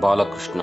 ಬಾಲಕೃಷ್ಣ.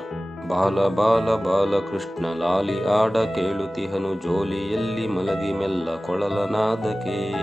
ಬಾಲ ಬಾಲ, ಬಾಲಕೃಷ್ಣ, ಲಾಲಿ ಆಡ ಕೇಳುತಿಹನು ಜೋಲಿಯಲ್ಲಿ ಮಲಗಿ ಮೆಲ್ಲ ಕೊಳಲನಾದಕೆ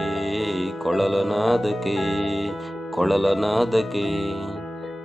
ಕೊಳಲನಾದಕೆ ಕೊಳಲನಾದಕೆ.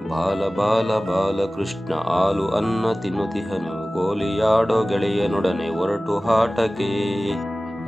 ಬಾಲ ಬಾಲ, ಬಾಲಕೃಷ್ಣ, ಹಾಲು, ಅನ್ನ ತಿನ್ನುತಿಹನು ಗೋಲಿಯಾಡೋ ಗೆಳೆಯನೊಡನೆ ಒರಟು ಹಾಟಕೆ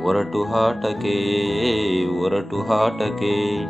ಒರಟು ಹಾಟಕೆ, ಒರಟು ಹಾಟಕ್ಕೆ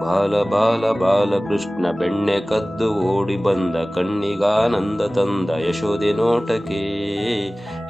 ಬಾಲ ಬಾಲ ಬಾಲಕೃಷ್ಣ ಬೆಣ್ಣೆ ಕದ್ದು ಓಡಿ ಬಂದ ಕಣ್ಣಿಗಾನಂದ ತಂದ ಯಶೋದೆ ನೋಟಕೆ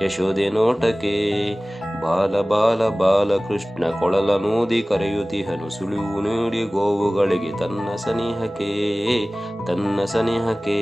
ಯಶೋದೆ ನೋಟಕ್ಕೆ. ಬಾಲ ಬಾಲ ಬಾಲಕೃಷ್ಣ ಕೊಳಲ ನೂದಿ ಕರೆಯುತಿಹನು ಸುಳಿವು ನೀಡಿ ಗೋವುಗಳಿಗೆ ತನ್ನ ಸನಿಹಕ್ಕೆ ತನ್ನ ಸನಿಹಕ್ಕೆ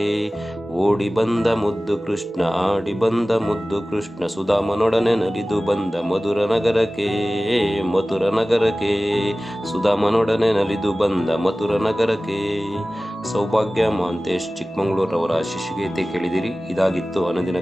ಓಡಿ ಬಂದ ಮುದ್ದು ಕೃಷ್ಣ, ಆಡಿ ಬಂದ ಮುದ್ದು ಕೃಷ್ಣ, ಸುಧಾಮನೊಡನೆ ನಲಿದು ಬಂದ ಮಧುರ ನಗರಕ್ಕೆ ಮಧುರ ನಗರಕ್ಕೆ. ಸುಧಾಮನೊಡನೆ ನಲಿದು ಬಂದ ಮಧುರ ನಗರಕ್ಕೆ. ಸೌಭಾಗ್ಯ ಮಾಂತೇಶ್ ಚಿಕ್ಕಮಗಳೂರವರ ಶಿಶುಗೀತೆ ಕೇಳಿದಿರಿ. ಇದಾಗಿತ್ತು ಅನದಿನ